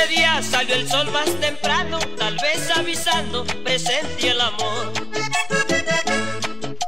ese día salió el sol más temprano, tal vez avisando, presente el amor.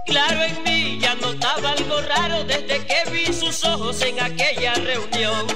Claro en mí ya notaba algo raro desde que vi sus ojos en aquella reunión.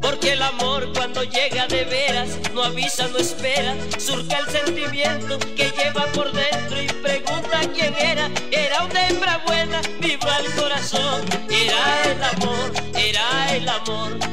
Porque el amor cuando llega de veras no avisa, no espera, surca el sentimiento que lleva por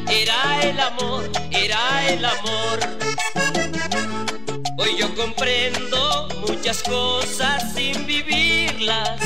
era el amor, era el amor. Hoy yo comprendo muchas cosas sin vivirlas,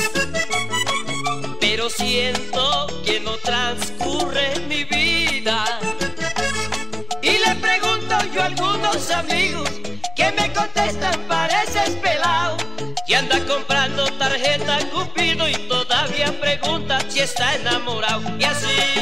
pero siento que no transcurre mi vida. Y le pregunto yo a algunos amigos que me contestan, pareces pelado, que anda comprando tarjeta Cupido y todavía pregunta si está enamorado. Y así,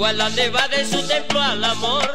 cual la va de su templo al amor,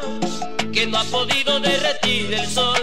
que no ha podido derretir el sol.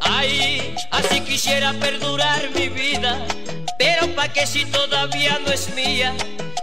Ay, así quisiera perdurar mi vida, pero pa' que si todavía no es mía,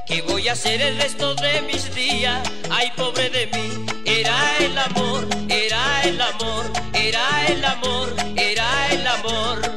¿qué voy a hacer el resto de mis días? Ay, pobre de mí, era el amor, era el amor, era el amor, era el amor.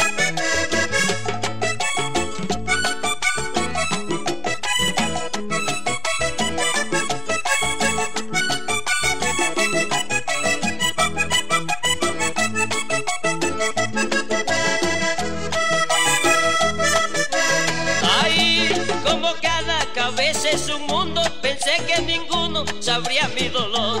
Es un mundo, pensé que ninguno sabría mi dolor.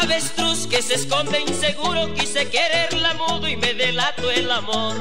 Avestruz que se esconde inseguro, quise quererla mudo y me delató el amor.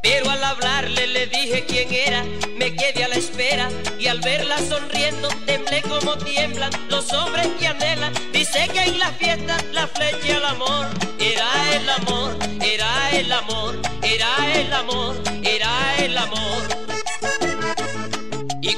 Pero al hablarle le dije quién era, me quedé a la espera y al verla sonriendo temblé como tiemblan los hombres que anhelan. Dice que en la fiesta la flecha al amor era el amor, era el amor, era el amor, era el amor.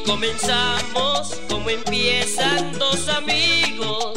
Comenzamos como empiezan dos amigos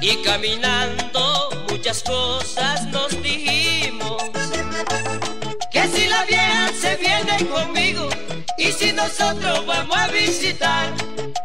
y caminando muchas cosas nos dijimos. Que si la vieja se viene conmigo y si nosotros vamos a visitar,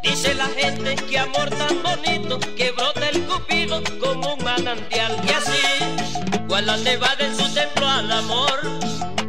dice la gente que amor tan bonito que brota el cupido como un manantial. Y así, cual la nevada en su templo al amor,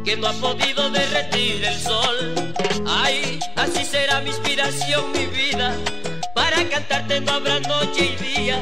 que no ha podido derretir el sol. Ay, así será mi inspiración, mi vida, para cantarte no habrá noche y día.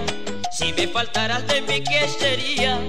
Si me faltaras de mí, ¿qué sería?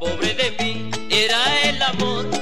Pobre de mí, era el amor